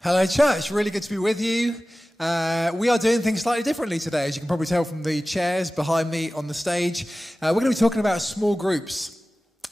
Hello, church. Really good to be with you. Uh, we are doing things slightly differently today, as you can probably tell from the chairs behind me on the stage. Uh, we're going to be talking about small groups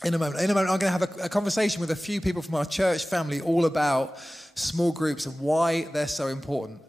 in a moment. In a moment, I'm going to have a, a conversation with a few people from our church family all about small groups and why they're so important.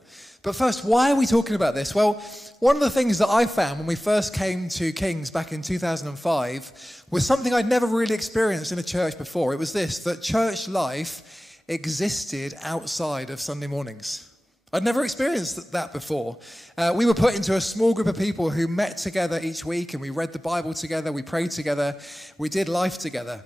But first, why are we talking about this? Well, one of the things that I found when we first came to Kings back in 2005 was something I'd never really experienced in a church before. It was this that church life existed outside of Sunday mornings. I'd never experienced that before. Uh, we were put into a small group of people who met together each week and we read the Bible together, we prayed together, we did life together.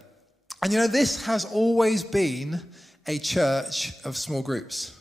And you know, this has always been a church of small groups.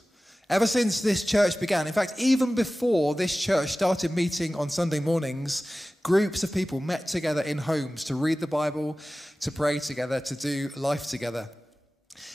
Ever since this church began, in fact, even before this church started meeting on Sunday mornings, groups of people met together in homes to read the Bible, to pray together, to do life together.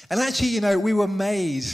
And actually, you know, we were made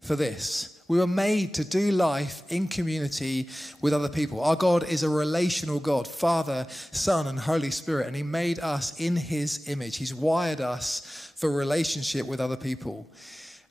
for this. We were made to do life in community with other people. Our God is a relational God, Father, Son, and Holy Spirit, and He made us in His image. He's wired us for relationship with other people.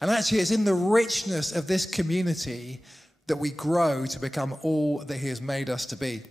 And actually, it's in the richness of this community that we grow to become all that He has made us to be.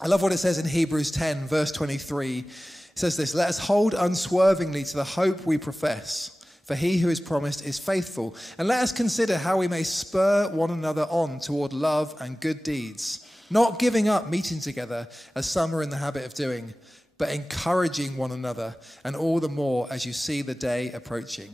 I love what it says in Hebrews 10, verse 23. It says this Let us hold unswervingly to the hope we profess for he who is promised is faithful. And let us consider how we may spur one another on toward love and good deeds, not giving up meeting together as some are in the habit of doing, but encouraging one another, and all the more as you see the day approaching.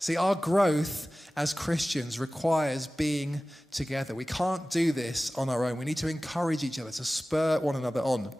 See, our growth as Christians requires being together. We can't do this on our own. We need to encourage each other, to spur one another on.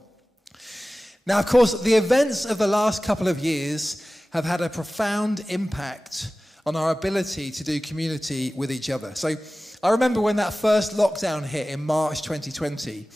Now, of course, the events of the last couple of years have had a profound impact on our ability to do community with each other. So I remember when that first lockdown hit in March 2020.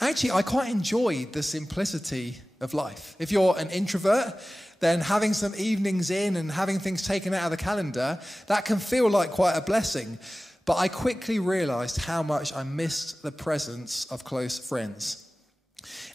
Actually, I quite enjoyed the simplicity of life. If you're an introvert, then having some evenings in and having things taken out of the calendar, that can feel like quite a blessing. But I quickly realized how much I missed the presence of close friends.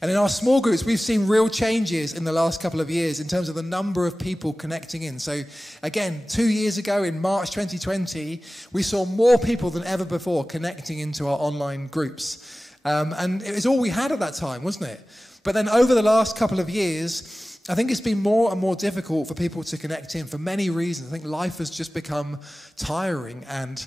And in our small groups, we've seen real changes in the last couple of years in terms of the number of people connecting in. So, again, two years ago in March 2020, we saw more people than ever before connecting into our online groups. Um, and it was all we had at that time, wasn't it? But then over the last couple of years, I think it's been more and more difficult for people to connect in for many reasons. I think life has just become tiring and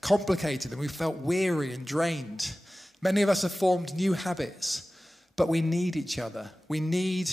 complicated, and we've felt weary and drained. Many of us have formed new habits. But we need each other. We need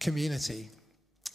community.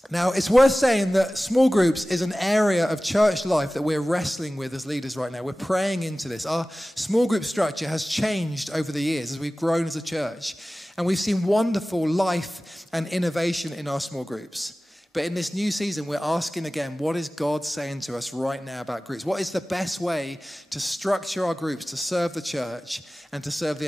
Now, it's worth saying that small groups is an area of church life that we're wrestling with as leaders right now. We're praying into this. Our small group structure has changed over the years as we've grown as a church. And we've seen wonderful life and innovation in our small groups. But in this new season, we're asking again, what is God saying to us right now about groups? What is the best way to structure our groups to serve the church and to serve the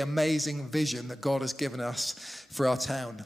amazing vision that God has given us for our town?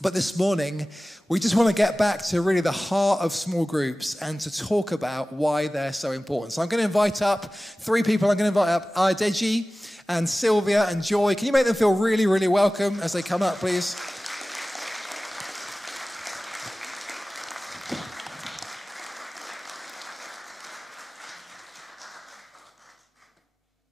But this morning, we just want to get back to really the heart of small groups and to talk about why they're so important. So I'm going to invite up three people. I'm going to invite up Ayodeji and Sylvia and Joy. Can you make them feel really, really welcome as they come up, please?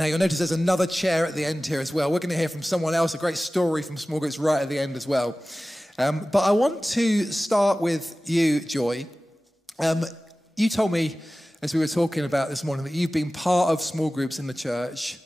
Now, you'll notice there's another chair at the end here as well. We're going to hear from someone else, a great story from small groups right at the end as well. Um, but I want to start with you, Joy. Um, you told me, as we were talking about this morning, that you've been part of small groups in the church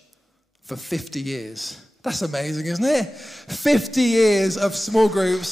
for 50 years. That's amazing, isn't it? 50 years of small groups.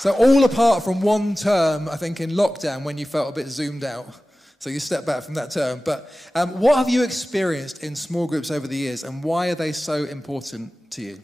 So, all apart from one term, I think, in lockdown when you felt a bit zoomed out. So you step back from that term. But um, what have you experienced in small groups over the years, and why are they so important to you?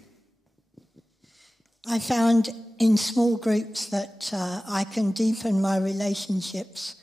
I found in small groups that uh, I can deepen my relationships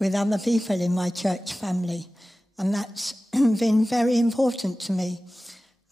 with other people in my church family, and that's been very important to me.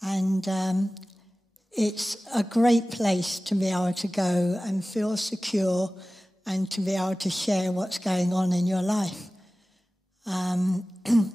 And um, it's a great place to be able to go and feel secure and to be able to share what's going on in your life. Um,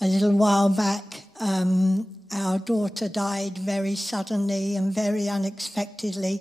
a little while back, um, our daughter died very suddenly and very unexpectedly.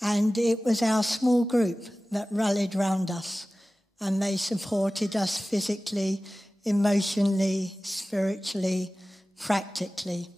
And it was our small group that rallied round us and they supported us physically, emotionally, spiritually, practically.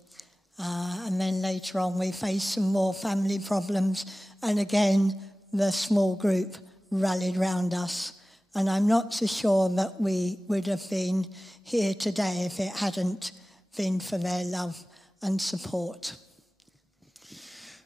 Uh, and then later on, we faced some more family problems. And again, the small group rallied round us. And I'm not so sure that we would have been here today if it hadn't been for their love and support.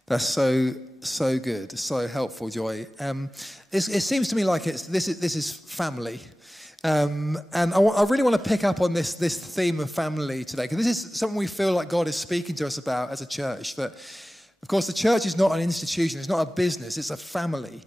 That's so so good, so helpful, Joy. Um, it seems to me like it's this is this is family, um, and I, really want to pick up on this this theme of family today because this is something we feel like God is speaking to us about as a church. That, of course, the church is not an institution; it's not a business; it's a family.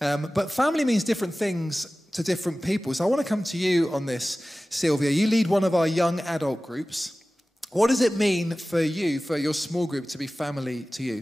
Um, but family means different things to different people. So I want to come to you on this, Sylvia. You lead one of our young adult groups. What does it mean for you, for your small group, to be family to you?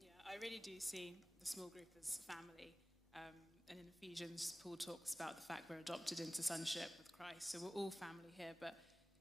Yeah, I really do see the small group as family. Um, and in Ephesians, Paul talks about the fact we're adopted into sonship with Christ. So we're all family here, but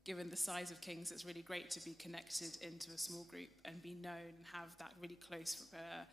given the size of Kings, it's really great to be connected into a small group and be known and have that really close, uh,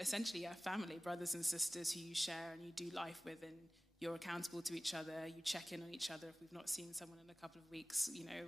essentially, a family, brothers and sisters who you share and you do life with, and you're accountable to each other. You check in on each other. If we've not seen someone in a couple of weeks, you know,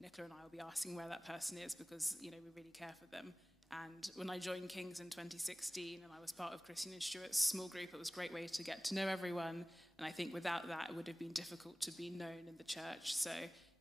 Nicola and I will be asking where that person is because, you know, we really care for them. And when I joined Kings in 2016 and I was part of Christine and Stuart's small group, it was a great way to get to know everyone. And I think without that, it would have been difficult to be known in the church. So,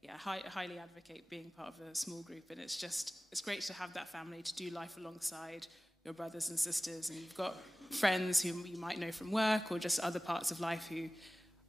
yeah, high, highly advocate being part of a small group. And it's just, it's great to have that family to do life alongside your brothers and sisters. And you've got friends who you might know from work or just other parts of life who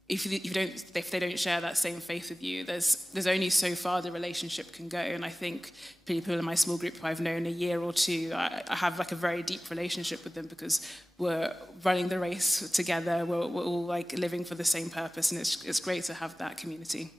if you don't if they don't share that same faith with you there's there's only so far the relationship can go. And i think people in my small group who i've known a year or two i, I have like a very deep relationship with them because we're running the race together. We're, we're all like living for the same purpose. And it's it's great to have that community.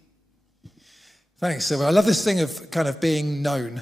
Thanks so i love this thing of kind of being known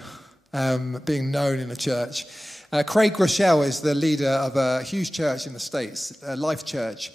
um being known in a church. Uh, craig groeschel is the leader of a huge church in the states life church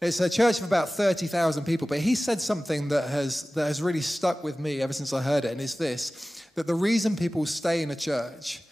it's a church of about 30,000 people, but he said something that has, that has really stuck with me ever since I heard it, and is this that the reason people stay in a church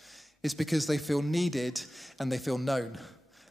is because they feel needed and they feel known.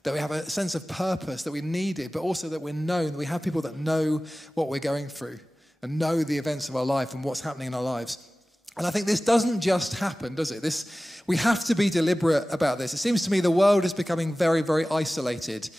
That we have a sense of purpose, that we're needed, but also that we're known, that we have people that know what we're going through and know the events of our life and what's happening in our lives. And I think this doesn't just happen, does it? This, we have to be deliberate about this. It seems to me the world is becoming very, very isolated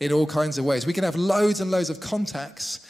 in all kinds of ways. We can have loads and loads of contacts,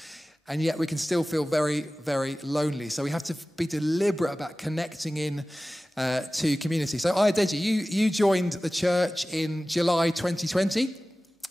and yet we can still feel very, very lonely. So we have to be deliberate about connecting in uh, to community. So, Ayodeji, you, you joined the church in July 2020.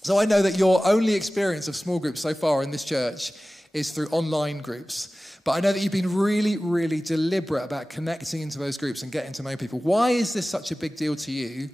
So I know that your only experience of small groups so far in this church is through online groups. But I know that you've been really, really deliberate about connecting into those groups and getting to know people. Why is this such a big deal to you?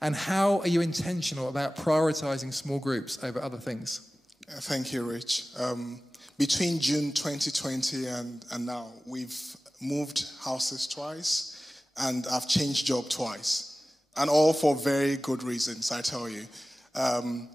And how are you intentional about prioritizing small groups over other things? Uh, thank you, Rich. Um, between June 2020 and, and now, we've moved houses twice and I've changed job twice. And all for very good reasons, I tell you. Um,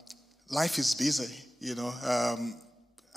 life is busy, you know, um,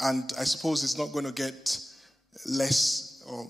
and I suppose it's not going to get less or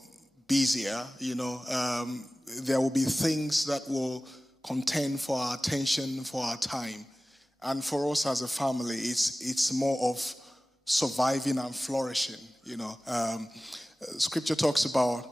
busier, you know. Um, there will be things that will contend for our attention, for our time. And for us as a family, it's, it's more of surviving and flourishing, you know. Um, scripture talks about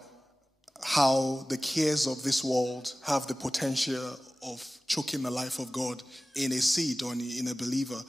how the cares of this world have the potential of choking the life of God in a seed or in a believer.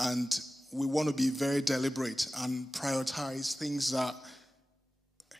And we want to be very deliberate and prioritize things that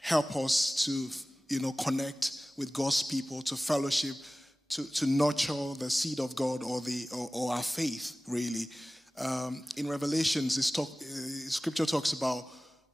help us to, you know, connect with God's people, to fellowship, to, to nurture the seed of God or, the, or, or our faith, really. Um, in Revelations, talk, uh, scripture talks about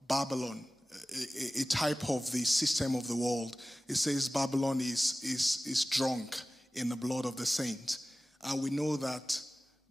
Babylon, a, a, type of the system of the world. It says Babylon is, is, is drunk in the blood of the saint. And we know that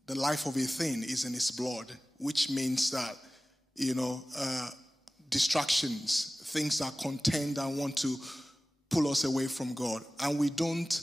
the life of a thing is in its blood, which means that, you know, uh, distractions, things that contend and want to pull us away from God. And we don't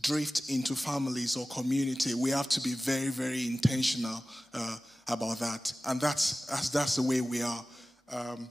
drift into families or community, we have to be very, very intentional uh, about that. And that's, that's, that's the way we are. Um,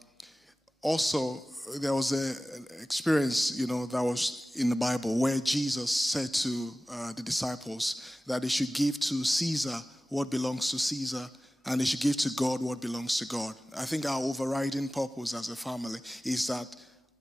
also, there was a, an experience, you know, that was in the Bible where Jesus said to uh, the disciples that they should give to Caesar what belongs to Caesar and they should give to God what belongs to God. I think our overriding purpose as a family is that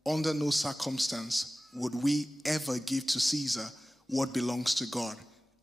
under no circumstance would we ever give to Caesar what belongs to God.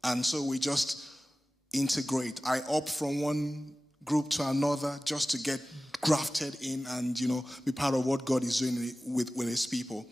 And so we just integrate. I opt from one group to another just to get grafted in and you know be part of what God is doing with, with his people.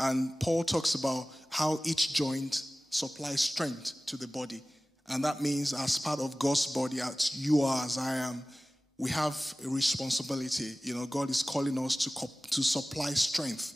And Paul talks about how each joint supplies strength to the body. And that means as part of God's body, as you are, as I am, we have a responsibility. You know, God is calling us to, to supply strength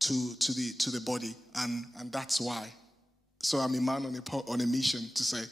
to, to, the, to the body. And, and that's why. So I'm a man on a, on a mission to say,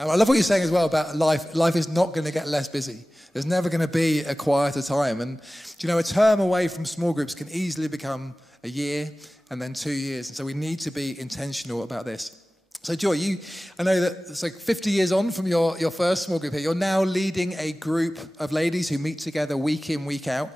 I love what you're saying as well about life. Life is not going to get less busy. There's never going to be a quieter time. And, you know, a term away from small groups can easily become a year and then two years. And so we need to be intentional about this. So, Joy, you, I know that it's like 50 years on from your, your first small group here. You're now leading a group of ladies who meet together week in, week out.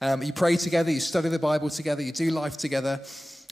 Um, you pray together, you study the Bible together, you do life together.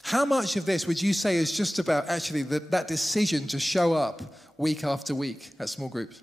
How much of this would you say is just about actually the, that decision to show up week after week at small groups?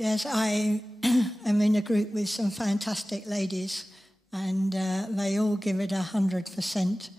Yes, I am in a group with some fantastic ladies, and uh, they all give it a hundred percent.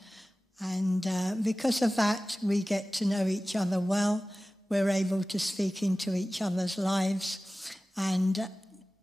And uh, because of that, we get to know each other well. We're able to speak into each other's lives, and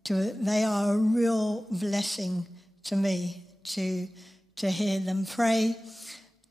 to, they are a real blessing to me to to hear them pray,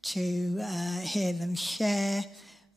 to uh, hear them share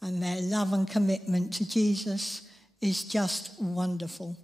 and their love and commitment to Jesus is just wonderful.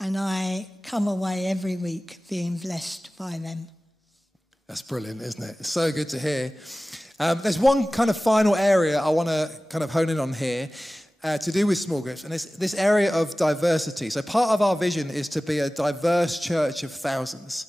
And I come away every week being blessed by them. That's brilliant, isn't it? It's so good to hear. Um, there's one kind of final area I want to kind of hone in on here uh, to do with small groups, and it's this area of diversity. So, part of our vision is to be a diverse church of thousands.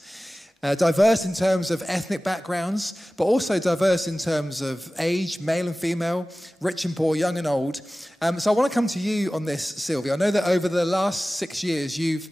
Uh, diverse in terms of ethnic backgrounds, but also diverse in terms of age, male and female, rich and poor, young and old. Um, so I want to come to you on this, Sylvia. I know that over the last six years, you've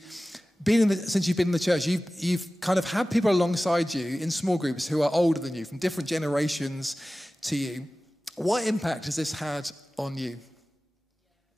been in the, since you've been in the church, you've, you've kind of had people alongside you in small groups who are older than you, from different generations to you. What impact has this had on you?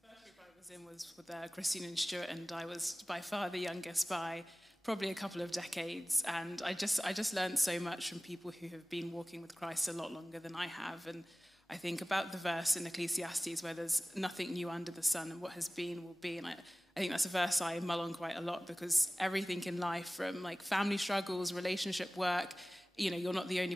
The first group I was in was with uh, Christine and Stuart, and I was by far the youngest by probably a couple of decades. And I just, I just learned so much from people who have been walking with Christ a lot longer than I have. And I think about the verse in Ecclesiastes where there's nothing new under the sun and what has been will be. And I, I think that's a verse I mull on quite a lot because everything in life from like family struggles, relationship, work, you know you're not the only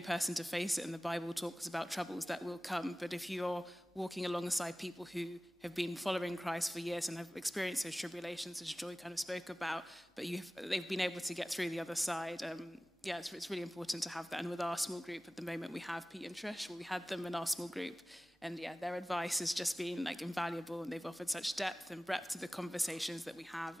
person to face it and the Bible talks about troubles that will come but if you're walking alongside people who have been following Christ for years and have experienced those tribulations, as Joy kind of spoke about, but they've been able to get through the other side. Um, yeah, it's, it's, really important to have that. And with our small group at the moment, we have Pete and Trish. Well, we had them in our small group, and yeah, their advice has just been like invaluable, and they've offered such depth and breadth to the conversations that we have.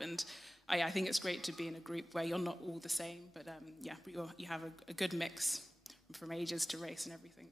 And I, I think it's great to be in a group where you're not all the same, but um, yeah, you have a, a good mix from ages to race and everything.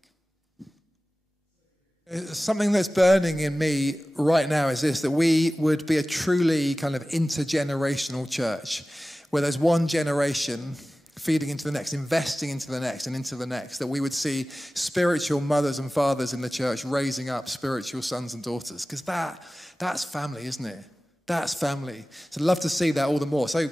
Something that's burning in me right now is this that we would be a truly kind of intergenerational church where there's one generation feeding into the next, investing into the next, and into the next. That we would see spiritual mothers and fathers in the church raising up spiritual sons and daughters, because that, that's family, isn't it? That's family. So I'd love to see that all the more. So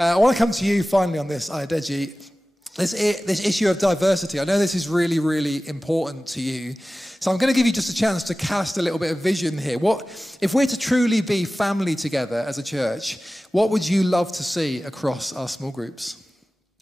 uh, I want to come to you finally on this, Ayodeji. This, this issue of diversity. I know this is really, really important to you. So I'm going to give you just a chance to cast a little bit of vision here. What if we're to truly be family together as a church? What would you love to see across our small groups?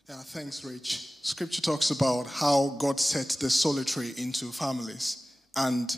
Yeah, thanks, Rich. Scripture talks about how God set the solitary into families and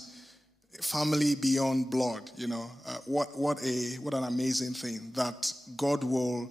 family beyond blood. You know, uh, what what a what an amazing thing that God will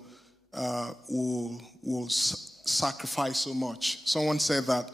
uh, will will sacrifice so much. Someone said that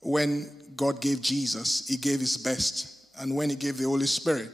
when God gave Jesus, He gave His best. And when He gave the Holy Spirit,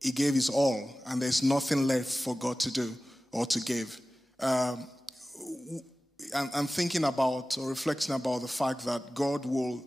He gave His all. And there's nothing left for God to do or to give. Um, I'm thinking about or reflecting about the fact that God will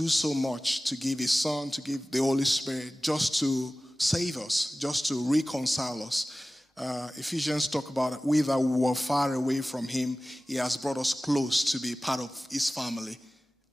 do so much to give His Son, to give the Holy Spirit, just to save us, just to reconcile us. Uh, Ephesians talk about we that were far away from him, he has brought us close to be part of his family.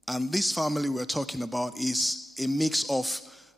And this family we're talking about is a mix of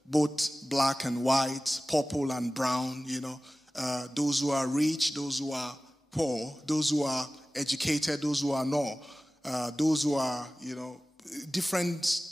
both black and white, purple and brown, you know, uh, those who are rich, those who are poor, those who are educated, those who are not, uh, those who are, you know, different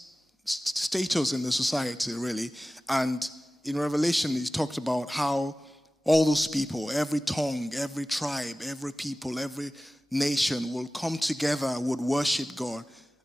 status in the society, really. And in Revelation, he talked about how all those people, every tongue, every tribe, every people, every nation will come together, would worship God.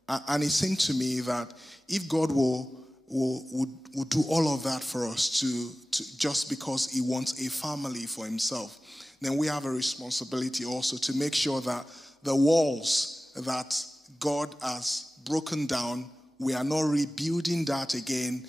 And it seemed to me that if God will, will, would, would do all of that for us to, to just because He wants a family for Himself, then we have a responsibility also to make sure that the walls that God has broken down, we are not rebuilding that again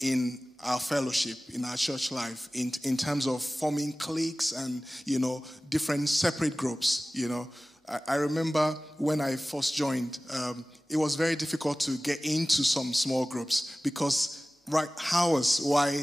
in our fellowship, in our church life, in, in terms of forming cliques and, you know, different separate groups, you know. I, I remember when I first joined, um, it was very difficult to get into some small groups because right hours why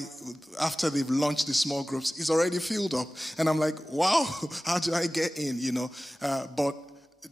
after they've launched the small groups is already filled up. And i'm like wow how do i get in? You know? Uh, but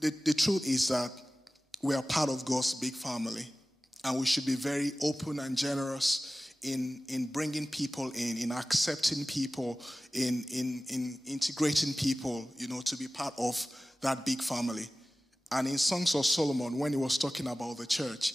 the, the truth is that we are part of god's big family and we should be very open and generous in, in bringing people in, in accepting people, in, in, in integrating people, you know, to be part of that big family. And in Songs of Solomon, when he was talking about the church,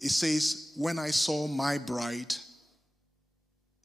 it says, When I saw my bride,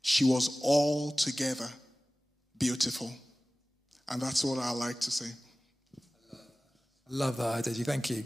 she was altogether beautiful. And that's what I like to say. I love that, Ayodeji. Thank you.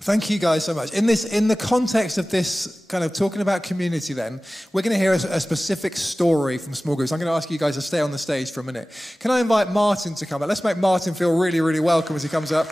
Thank you guys so much. In this, in the context of this kind of talking about community, then we're going to hear a, a, specific story from small groups. I'm going to ask you guys to stay on the stage for a minute. Can I invite Martin to come up? Let's make Martin feel really, really welcome as he comes up.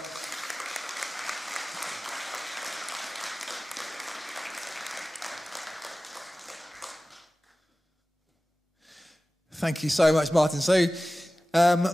Thank you so much, Martin. So, um,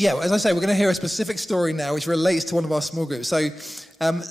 yeah, as I say, we're going to hear a specific story now which relates to one of our small groups. So, um,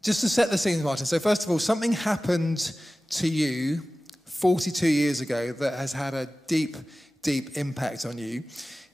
just to set the scene, Martin. So, first of all, something happened to you 42 years ago that has had a deep, deep impact on you.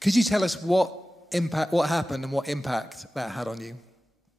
Could you tell us what impact, what happened, and what impact that had on you?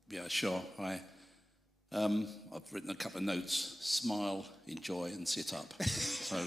Yeah, sure. I, um, I've written a couple of notes: smile, enjoy, and sit up. so,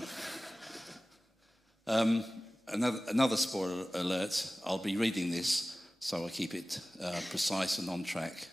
um, another, another spoiler alert. I'll be reading this, so I keep it uh, precise and on track.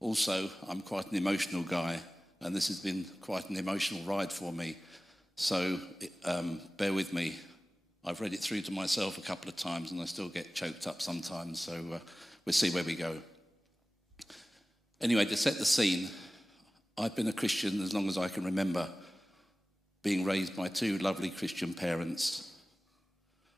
Also, I'm quite an emotional guy, and this has been quite an emotional ride for me. So um, bear with me. I've read it through to myself a couple of times, and I still get choked up sometimes. So uh, we'll see where we go. Anyway, to set the scene, I've been a Christian as long as I can remember, being raised by two lovely Christian parents.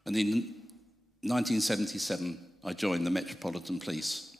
And in 1977, I joined the Metropolitan Police.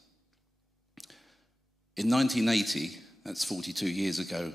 In 1980, that's 42 years ago,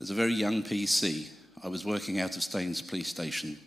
as a very young PC, I was working out of Staines Police Station.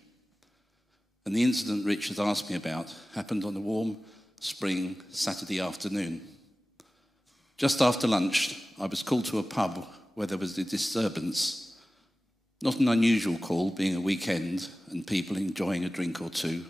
And the incident Rich has asked me about happened on a warm spring Saturday afternoon. Just after lunch, I was called to a pub where there was a disturbance. Not an unusual call, being a weekend and people enjoying a drink or two,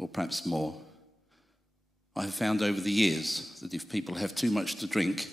or perhaps more. I have found over the years that if people have too much to drink,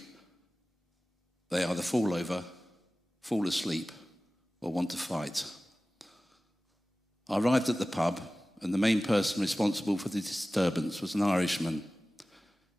they either fall over, fall asleep, or want to fight. I arrived at the pub, and the main person responsible for the disturbance was an Irishman.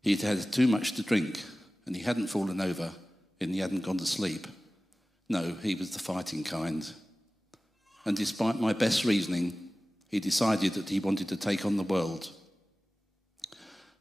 He'd had too much to drink, and he hadn't fallen over, and he hadn't gone to sleep. No, he was the fighting kind. And despite my best reasoning, he decided that he wanted to take on the world.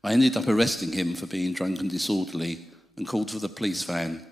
I ended up arresting him for being drunk and disorderly and called for the police van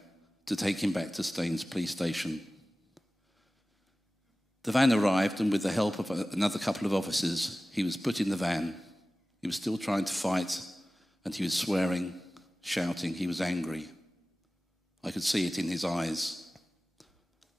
to take him back to Staines police station. The van arrived, and with the help of another couple of officers, he was put in the van. He was still trying to fight, and he was swearing, shouting. He was angry. I could see it in his eyes.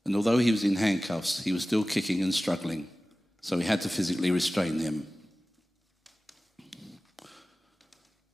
And although he was in handcuffs, he was still kicking and struggling, so we had to physically restrain him.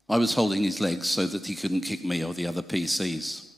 I was holding his legs so that he couldn't kick me or the other PCs.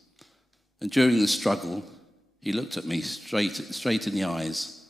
And during the struggle, he looked at me straight, straight in the eyes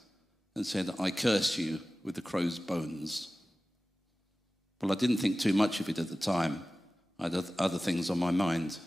and said, I curse you with the crow's bones. Well, I didn't think too much of it at the time. I had other things on my mind.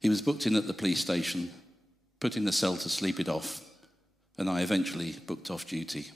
He was booked in at the police station, put in the cell to sleep it off, and I eventually booked off duty.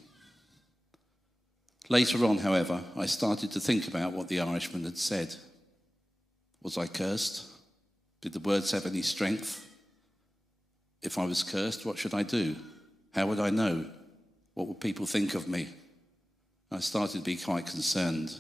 Later on, however, I started to think about what the Irishman had said. Was I cursed? Did the words have any strength? If I was cursed, what should I do? How would I know? What would people think of me? I started to be quite concerned.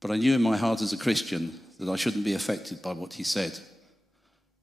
But I knew in my heart as a Christian that I shouldn't be affected by what he said.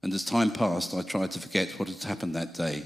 And as time passed, I tried to forget what had happened that day.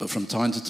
But from time to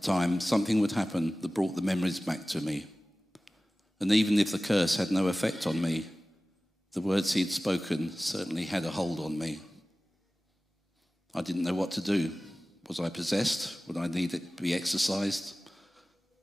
time, something would happen that brought the memories back to me. And even if the curse had no effect on me, the words he had spoken certainly had a hold on me. I didn't know what to do. Was I possessed? Would I need it to be exorcised?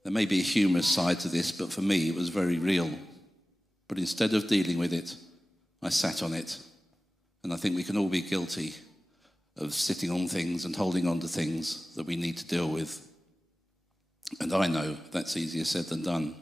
There may be a humorous side to this, but for me it was very real. But instead of dealing with it, I sat on it. And I think we can all be guilty of sitting on things and holding on to things that we need to deal with. And I know that's easier said than done.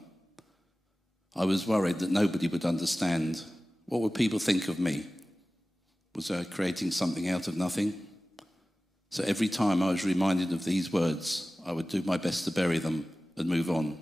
I was worried that nobody would understand. What would people think of me? Was I creating something out of nothing? So every time I was reminded of these words, I would do my best to bury them and move on.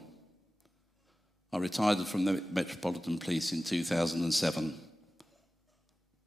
I retired from the Metropolitan Police in 2007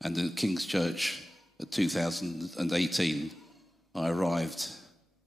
and at King's Church 2018, I arrived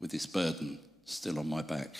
with this burden still on my back.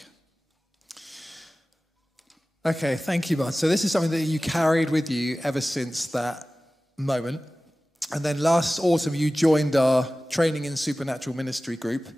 Okay, thank you, Martin. So, this is something that you carried with you ever since that moment. And then last autumn, you joined our training in supernatural ministry group.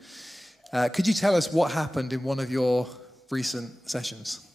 Uh, could you tell us what happened in one of your recent sessions?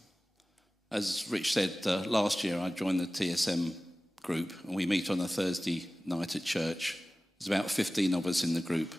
As Rich said, uh, last year I joined the TSM group, and we meet on a Thursday night at church. There's about 15 of us in the group,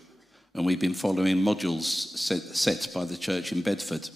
and we've been following modules set, set by the church in Bedford.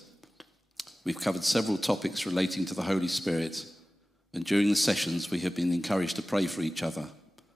We've covered several topics relating to the Holy Spirit, and during the sessions, we have been encouraged to pray for each other,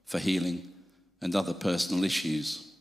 for healing, and other personal issues.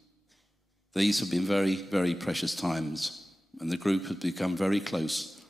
These have been very, very precious times, and the group has become very close.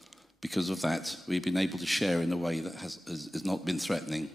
Because of that, we've been able to share in a way that has, has, has not been threatening.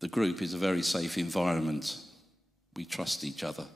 The group is a very safe environment. We trust each other.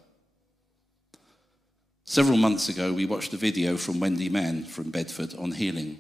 Several months ago, we watched a video from Wendy Mann from Bedford on healing.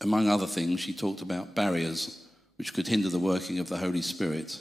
Among other things, she talked about barriers which could hinder the working of the Holy Spirit.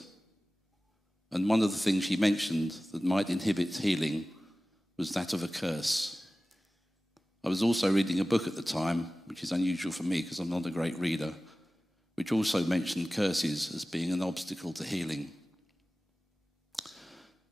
And one of the things she mentioned that might inhibit healing was that of a curse. I was also reading a book at the time, which is unusual for me because I'm not a great reader, which also mentioned curses as being an obstacle to healing.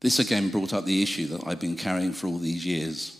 This again brought up the issue that I've been carrying for all these years.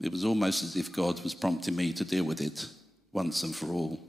It was almost as if God was prompting me to deal with it once and for all.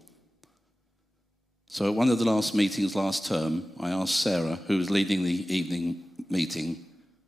So, at one of the last meetings last term, I asked Sarah, who was leading the evening meeting,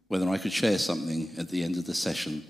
whether I could share something at the end of the session.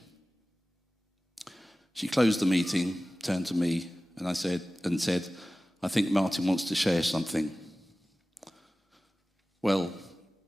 She closed the meeting, turned to me, and I said, and said, I think Martin wants to share something. Well,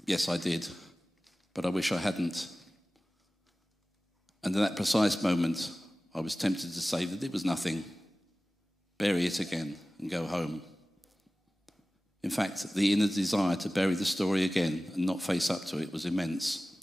yes, I did, but I wish I hadn't. And in that precise moment, I was tempted to say that it was nothing, bury it again, and go home. In fact, the inner desire to bury the story again and not face up to it was immense.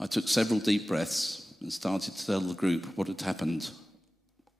I took several deep breaths and started to tell the group what had happened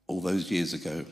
all those years ago.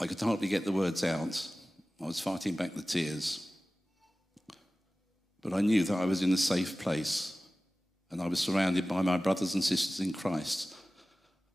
I could hardly get the words out. I was fighting back the tears. But I knew that I was in a safe place and I was surrounded by my brothers and sisters in Christ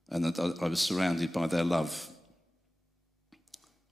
and that I was surrounded by their love.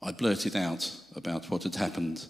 I blurted out about what had happened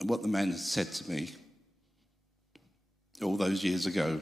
and what the man had said to me all those years ago.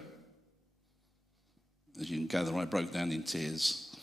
As you can gather, I broke down in tears.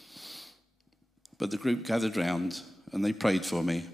But the group gathered round and they prayed for me.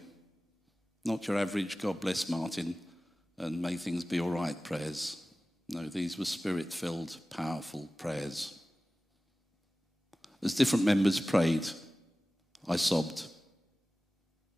Not your average God bless Martin and may things be all right prayers. No, these were spirit filled, powerful prayers. As different members prayed, I sobbed.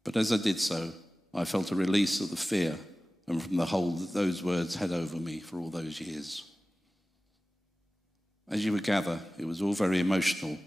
But as I did so, I felt a release of the fear and from the hold that those words had over me for all those years. As you would gather, it was all very emotional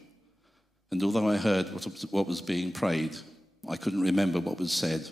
And although I heard what, what was being prayed, I couldn't remember what was said.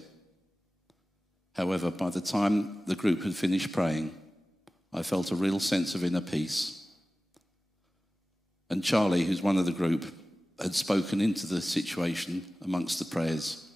However, by the time the group had finished praying, I felt a real sense of inner peace. And Charlie, who's one of the group, had spoken into the situation amongst the prayers.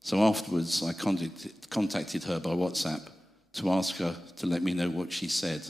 So afterwards, I contacted, her by WhatsApp to ask her to let me know what she said.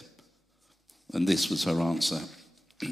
And this was her answer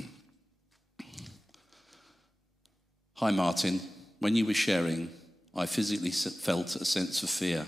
Hi, Martin. When you were sharing, I physically felt a sense of fear.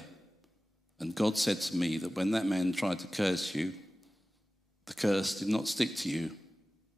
And God said to me that when that man tried to curse you, the curse did not stick to you,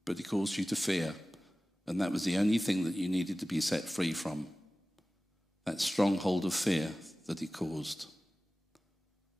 but it caused you to fear. And that was the only thing that you needed to be set free from that stronghold of fear that it caused.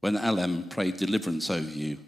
When Alam prayed deliverance over you,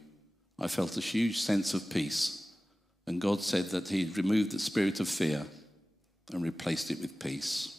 I felt a huge sense of peace. And God said that He'd removed the spirit of fear and replaced it with peace.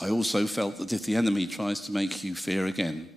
I also felt that if the enemy tries to make you fear again,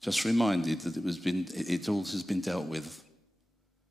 just reminded that it, was been, it all has been dealt with.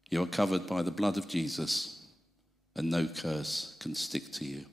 You are covered by the blood of Jesus, and no curse can stick to you.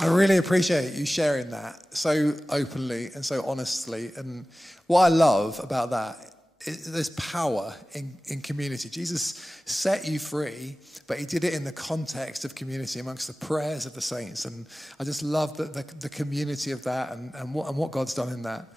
I really appreciate you sharing that so openly and so honestly. And what I love about that is there's power in, in community. Jesus set you free, but he did it in the context of community amongst the prayers of the saints. And I just love the, the, the community of that and, and, what, and what God's done in that.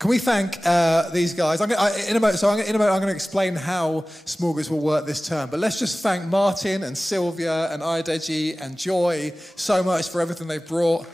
Can we thank uh, these guys? I'm gonna, I, in a moment, so I'm, in a moment, I'm going to explain how small groups will work this term. But let's just thank Martin and Sylvia and Ayodeji and Joy so much for everything they've brought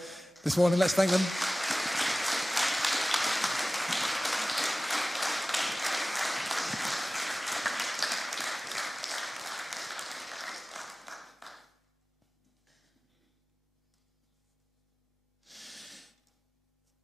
this morning. Let's thank them.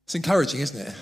It's encouraging, isn't it?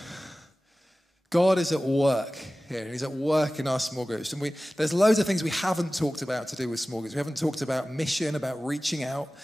God is at work here. He's at work in our small groups. And we, there's loads of things we haven't talked about to do with small groups. We haven't talked about mission, about reaching out.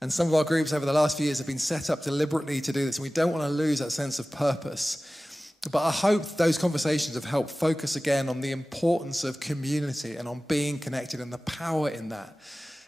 And some of our groups over the last few years have been set up deliberately to do this. And we don't want to lose that sense of purpose. But I hope those conversations have helped focus again on the importance of community and on being connected and the power in that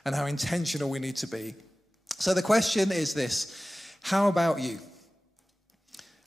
and how intentional we need to be. So the question is this How about you?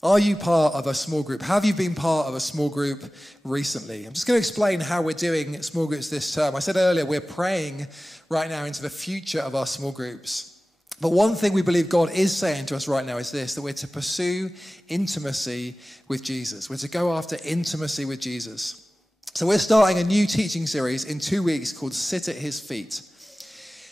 Are you part of a small group? Have you been part of a small group recently? I'm just going to explain how we're doing small groups this term. I said earlier, we're praying right now into the future of our small groups. But one thing we believe God is saying to us right now is this that we're to pursue intimacy with Jesus. We're to go after intimacy with Jesus. So we're starting a new teaching series in two weeks called Sit at His Feet.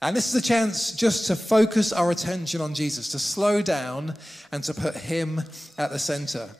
And this is a chance just to focus our attention on Jesus, to slow down and to put Him at the center.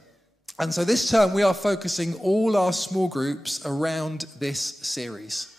And so this term, we are focusing all our small groups around this series.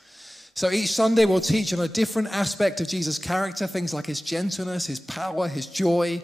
So each Sunday, we'll teach on a different aspect of Jesus' character, things like his gentleness, his power, his joy.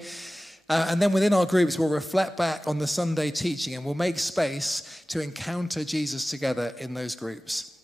Uh, and then within our groups, we'll reflect back on the Sunday teaching and we'll make space to encounter Jesus together in those groups.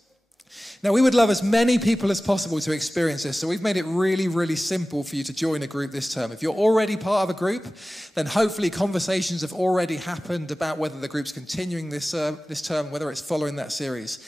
Now, we would love as many people as possible to experience this, so we've made it really, really simple for you to join a group this term. If you're already part of a group, then hopefully conversations have already happened about whether the group's continuing this, uh, this term, whether it's following that series.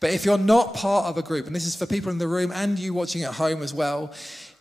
But if you're not part of a group, and this is for people in the room and you watching at home as well,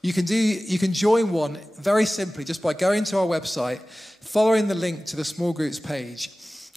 you can do you can join one very simply just by going to our website, following the link to the small groups page,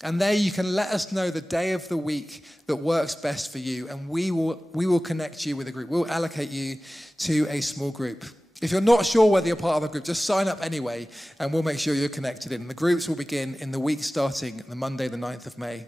and there you can let us know the day of the week that works best for you, and we will, we will connect you with a group. We'll allocate you to a small group. If you're not sure whether you're part of a group, just sign up anyway, and we'll make sure you're connected in. The groups will begin in the week starting the Monday, the 9th of May.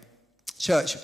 Church,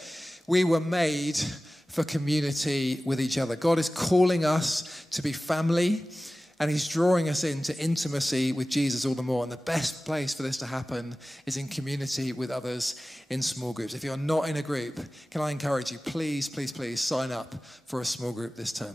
we were made for community with each other. God is calling us to be family and he's drawing us into intimacy with Jesus all the more. And the best place for this to happen is in community with others in small groups. If you're not in a group, can I encourage you, please, please, please sign up for a small group this term.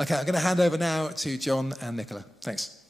Okay, I'm going to hand over now to John and Nicola. Thanks.